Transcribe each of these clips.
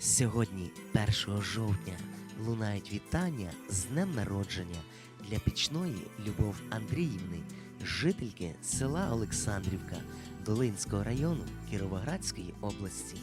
Сьогодні, 1 жовтня, лунають вітання з днем народження для пічної Любов Андріївни, жительки села Олександрівка Долинського району Кіровоградської області.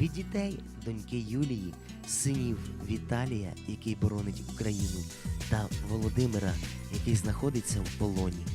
Від дітей доньки Юлії, синів Віталія, який боронить Україну, та Володимира, який знаходиться в полоні,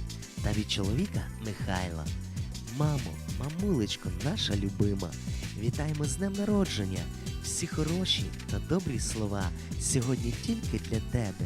та від чоловіка Михайла. Мамо, мамулечко, наша любима, вітаємо з днем народження. Всі хороші та добрі слова сьогодні тільки для тебе.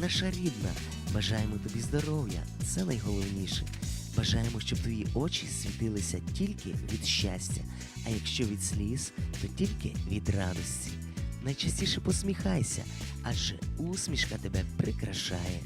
Наша рідна, бажаємо тобі здоров'я, це найголовніше. Бажаємо, щоб твої очі світилися тільки від щастя, а якщо від сліз, то тільки від радості. Найчастіше посміхайся, адже усмішка тебе прикрашає.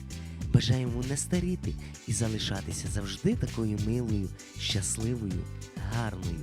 Бажаємо не старіти і залишатися завжди такою милою, щасливою, гарною.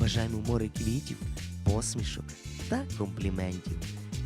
Бажаємо море квітів, посмішок та компліментів.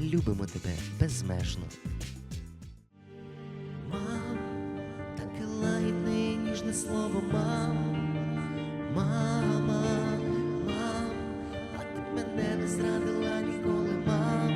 Любимо тебе безмежно. Мам, таке лагідне ніжне слово, мам. Мама, мам, а ти мене не зрадила ніколи, мам.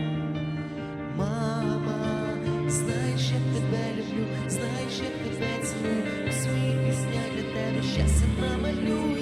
Мама, знаєш, як тебе люблю, знаєш, як тебе ціную, у своїх піснях для тебе щастя намалюю.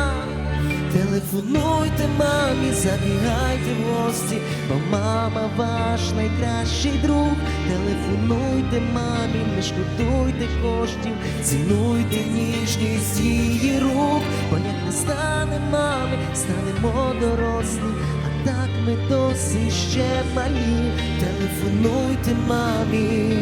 Телефонуйте мамі, забігайте в гості, бо мама ваш найкращий друг. Телефонуйте мамі, не шкодуйте коштів, цінуйте ніжність її рук, бо як не стане мами, станемо дорослі, а так ми досі ще малі. Телефонуйте мамі,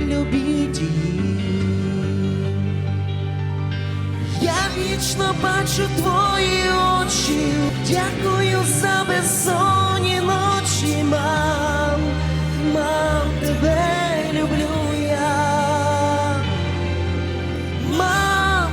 любіть її. Я вічно бачу твої дякую за безсонні ночі, мам, мам, тебе люблю я. Мам,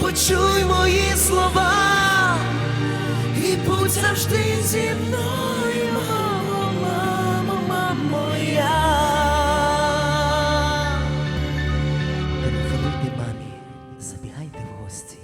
почуй мої слова і будь завжди зі мною, мамо, мамо, моя. Телефонуйте мамі, забігайте в гості,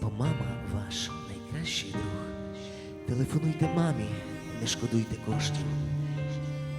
бо мама. Телефонуйте мамі, не шкодуйте коштів.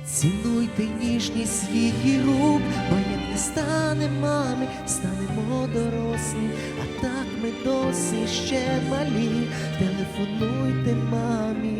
Цінуйте ніжність її рук, бо як не стане мами, станемо дорослі, а так ми досі ще малі. Телефонуйте мамі.